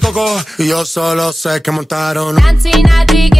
coco y yo solo sé que montaron. Dancing, I.